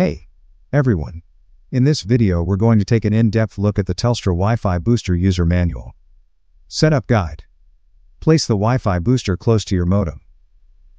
Hey, everyone. In this video we're going to take an in-depth look at the Telstra Wi-Fi Booster User Manual. Setup Guide. Place the Wi-Fi booster close to your modem.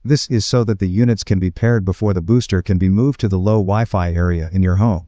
This is so that the units can be paired before the booster can be moved to the low Wi-Fi area in your home.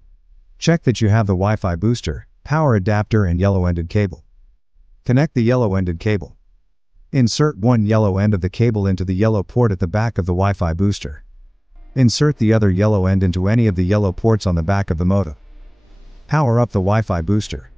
Check that you have the Wi-Fi booster, power adapter and yellow-ended cable. Connect the yellow-ended cable. Insert one yellow end of the cable into the yellow port at the back of the Wi-Fi booster. Insert the other yellow end into any of the yellow ports on the back of the modem. Power up the Wi-Fi booster.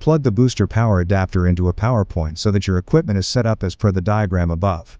Plug the booster power adapter into a power point so that your equipment is set up as per the diagram above.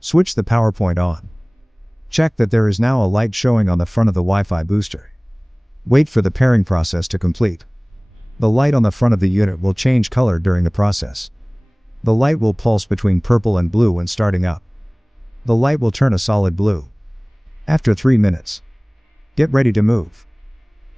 Switch the power point on. Check that there is now a light showing on the front of the Wi-Fi booster. Wait for the pairing process to complete. The light on the front of the unit will change color during the process. The light will pulse between purple and blue when starting up. The light will turn a solid blue. After 3 minutes. Get ready to move.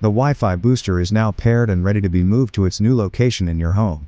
The Wi-Fi booster is now paired and ready to be moved to its new location in your home.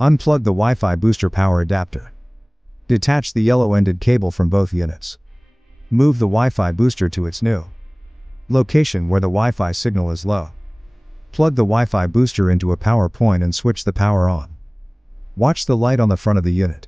Unplug the Wi-Fi booster power adapter. Detach the yellow-ended cable from both units. Move the Wi-Fi booster to its new location where the Wi-Fi signal is low. Plug the Wi-Fi booster into a power point and switch the power on. Watch the light on the front of the unit.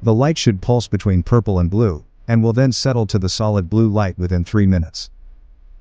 The light should pulse between purple and blue, and will then settle to the solid blue light within 3 minutes.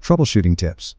Troubleshooting tips.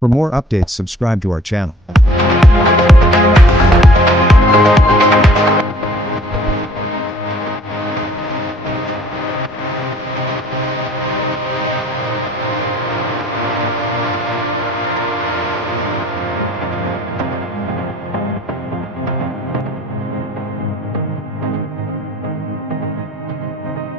For more updates subscribe to our channel.